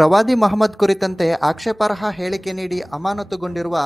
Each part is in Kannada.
ಪ್ರವಾದಿ ಮಹಮ್ಮದ್ ಕುರಿತಂತೆ ಆಕ್ಷೇಪಾರ್ಹ ಹೇಳಿಕೆ ನೀಡಿ ಅಮಾನತುಗೊಂಡಿರುವ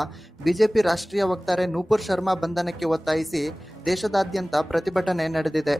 ಬಿಜೆಪಿ ರಾಷ್ಟ್ರೀಯ ವಕ್ತಾರೆ ನೂಪುರ್ ಶರ್ಮಾ ಬಂಧನಕ್ಕೆ ಒತ್ತಾಯಿಸಿ ದೇಶದಾದ್ಯಂತ ಪ್ರತಿಭಟನೆ ನಡೆದಿದೆ.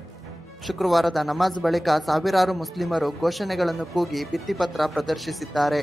ಶುಕ್ರವಾರದ ನಮಾಜ್ ಬಳಿಕ ಸಾವಿರಾರು ಮುಸ್ಲಿಮರು ಘೋಷಣೆಗಳನ್ನು ಕೂಗಿ ಭಿತ್ತಿಪತ್ರ ಪ್ರದರ್ಶಿಸಿದ್ದಾರೆ.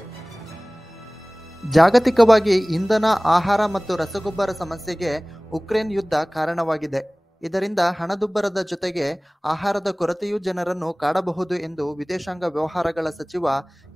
ಜಾಗತಿಕವಾಗಿ ಇಂಧನ, ಆಹಾರ ಮತ್ತು ರಸಗೊಬ್ಬರ ಸಮಸ್ಯೆಗೆ ಉಕ್ರೇನ್ ಯುದ್ಧ ಕಾರಣವಾಗಿದೆ. ಇದರಿಂದ ಹಣದುಬ್ಬರದ ಜೊತೆಗೆ ಆಹಾರದ ಕೊರತೆಯೂ ಜನರನ್ನು ಕಾಡಬಹುದು ಎಂದು ವಿದೇಶಾಂಗ ವ್ಯವಹಾರಗಳ ಸಚಿವ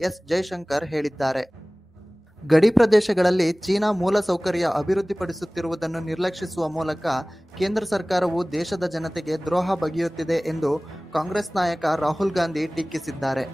ಎಸ್ ಜೈಶಂಕರ್ ಹೇಳಿದ್ದಾರೆ. ಗಡಿ ಪ್ರದೇಶಗಳಲ್ಲಿ ಚೀನಾ ಮೂಲಸೌಕರ್ಯ ಅಭಿವೃದ್ಧಿಪಡಿಸುತ್ತಿರುವುದನ್ನು ನಿರ್ಲಕ್ಷಿಸುವ ಮೂಲಕ ಕೇಂದ್ರ ಸರ್ಕಾರವು ದೇಶದ ಜನತೆಗೆ ದ್ರೋಹ ಬಗೆಯುತ್ತಿದೆ ಎಂದು ಕಾಂಗ್ರೆಸ್ ನಾಯಕ ರಾಹುಲ್ ಗಾಂಧಿ ಟೀಕಿಸಿದ್ದಾರೆ.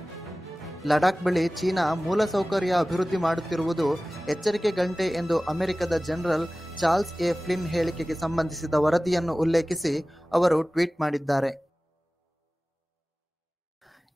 ಲಡಾಖ್ ಬಳಿ ಚೀನಾ ಮೂಲಸೌಕರ್ಯ ಅಭಿವೃದ್ಧಿ ಮಾಡುತ್ತಿರುವುದು ಎಚ್ಚರಿಕೆ ಗಂಟೆ ಎಂದು ಅಮೆರಿಕದ ಜನರಲ್ ಚಾರ್ಲ್ಸ್ ಎ. ಫ್ಲಿನ್ ಹೇಳಿಕೆಗೆ ಸಂಬಂಧಿಸಿದ ವರದಿಯನ್ನು ಉಲ್ಲೇಖಿಸಿ ಅವರು ಟ್ವೀಟ್ ಮಾಡಿದ್ದಾರೆ.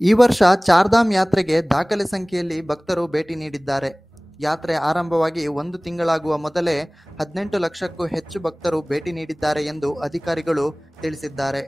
ಈ ವರ್ಷ ಚಾರ್ಧಾಮ್ ಯಾತ್ರೆಗೆ ದಾಖಲೆ ಸಂಖ್ಯೆಯಲ್ಲಿ ಭಕ್ತರು ಭೇಟಿ ನೀಡಿದ್ದಾರೆ. ಯಾತ್ರೆ ಆರಂಭವಾಗಿ ಒಂದು ತಿಂಗಳಾಗುವ ಮೊದಲೇ ಹದಿನೆಂಟು ಲಕ್ಷಕ್ಕೂ ಹೆಚ್ಚು ಭಕ್ತರು ಭೇಟಿ ನೀಡಿದ್ದಾರೆ ಎಂದು ಅಧಿಕಾರಿಗಳು ತಿಳಿಸಿದ್ದಾರೆ.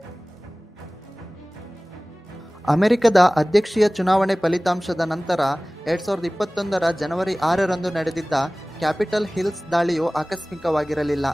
ಅಮೆರಿಕದ ಅಧ್ಯಕ್ಷೀಯ ಚುನಾವಣೆ ಫಲಿತಾಂಶದ ನಂತರ ಎರಡ್ ಸಾವಿರದ ಇಪ್ಪತ್ತೊಂದರ ಜನವರಿ ಆರರಂದು ನಡೆದಿದ್ದ ಕ್ಯಾಪಿಟಲ್ ಹಿಲ್ಸ್ ದಾಳಿಯು ಆಕಸ್ಮಿಕವಾಗಿರಲಿಲ್ಲ.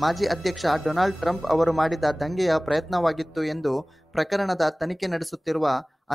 ಮಾಜಿ ಅಧ್ಯಕ್ಷ ಡೊನಾಲ್ಡ್ ಟ್ರಂಪ್ ಅವರು ಮಾಡಿದ ದಂಗೆಯ ಪ್ರಯತ್ನವಾಗಿತ್ತು ಎಂದು ಪ್ರಕರಣದ ತನಿಖೆ ನಡೆಸುತ್ತಿರುವ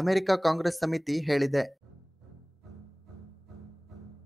ಅಮೆರಿಕ ಕಾಂಗ್ರೆಸ್ ಸಮಿತಿ ಹೇಳಿದೆ.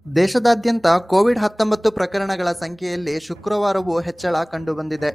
ದೇಶದಾದ್ಯಂತ ಕೋವಿಡ್ ಹತ್ತೊಂಬತ್ತು ಪ್ರಕರಣಗಳ ಸಂಖ್ಯೆಯಲ್ಲಿ ಶುಕ್ರವಾರವೂ ಹೆಚ್ಚಳ ಕಂಡುಬಂದಿದೆ.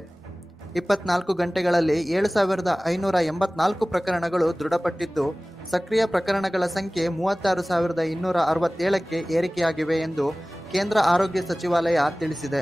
ಇಪ್ಪತ್ನಾಲ್ಕು ಗಂಟೆಗಳಲ್ಲಿ ಏಳು ಸಾವಿರದ ಐನೂರ ಎಂಬತ್ನಾಲ್ಕು ಪ್ರಕರಣಗಳು ದೃಢಪಟ್ಟಿದ್ದು, ಸಕ್ರಿಯ ಪ್ರಕರಣಗಳ ಸಂಖ್ಯೆ ಮೂವತ್ತಾರು ಸಾವಿರದ ಇನ್ನೂರ ಅರವತ್ತೇಳಕ್ಕೆ ಏರಿಕೆಯಾಗಿವೆ ಎಂದು ಕೇಂದ್ರ ಆರೋಗ್ಯ ಸಚಿವಾಲಯ ತಿಳಿಸಿದೆ.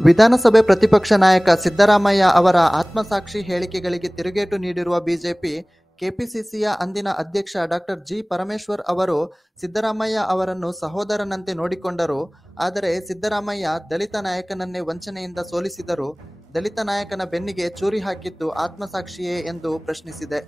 ವಿಧಾನಸಭೆ ಪ್ರತಿಪಕ್ಷ ನಾಯಕ ಸಿದ್ದರಾಮಯ್ಯ ಅವರ ಆತ್ಮಸಾಕ್ಷಿ ಹೇಳಿಕೆಗಳಿಗೆ ತಿರುಗೇಟು ನೀಡಿರುವ ಬಿಜೆಪಿ, ಕೆಪಿಸಿಸಿಯ ಅಂದಿನ ಅಧ್ಯಕ್ಷ ಡಾಕ್ಟರ್ ಜಿ ಪರಮೇಶ್ವರ್ ಅವರು ಸಿದ್ದರಾಮಯ್ಯ ಅವರನ್ನು ಸಹೋದರನಂತೆ ನೋಡಿಕೊಂಡರು, ಆದರೆ ಸಿದ್ದರಾಮಯ್ಯ ದಲಿತ ನಾಯಕನನ್ನೇ ವಂಚನೆಯಿಂದ ಸೋಲಿಸಿದರು. ದಲಿತ ನಾಯಕನ ಬೆನ್ನಿಗೆ ಚೂರಿ ಹಾಕಿದ್ದು ಆತ್ಮಸಾಕ್ಷಿಯೇ ಎಂದು ಪ್ರಶ್ನಿಸಿದೆ.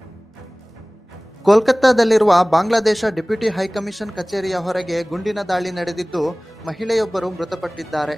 ಕೋಲ್ಕತ್ತಾದಲ್ಲಿರುವ ಬಾಂಗ್ಲಾದೇಶ ಡೆಪ್ಯೂಟಿ ಹೈಕಮಿಷನ್ ಕಚೇರಿಯ ಹೊರಗೆ ಗುಂಡಿನ ದಾಳಿ ನಡೆದಿದ್ದು ಮಹಿಳೆಯೊಬ್ಬರು ಮೃತಪಟ್ಟಿದ್ದಾರೆ.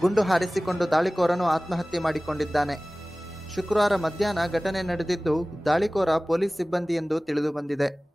ಗುಂಡು ಹಾರಿಸಿಕೊಂಡು ದಾಳಿಕೋರನು ಆತ್ಮಹತ್ಯೆ ಮಾಡಿಕೊಂಡಿದ್ದಾನೆ. ಶುಕ್ರವಾರ ಮಧ್ಯಾಹ್ನ ಘಟನೆ ನಡೆದಿದ್ದು ದಾಳಿಕೋರ ಪೊಲೀಸ್ ಸಿಬ್ಬಂದಿ ಎಂದು ತಿಳಿದುಬಂದಿದೆ.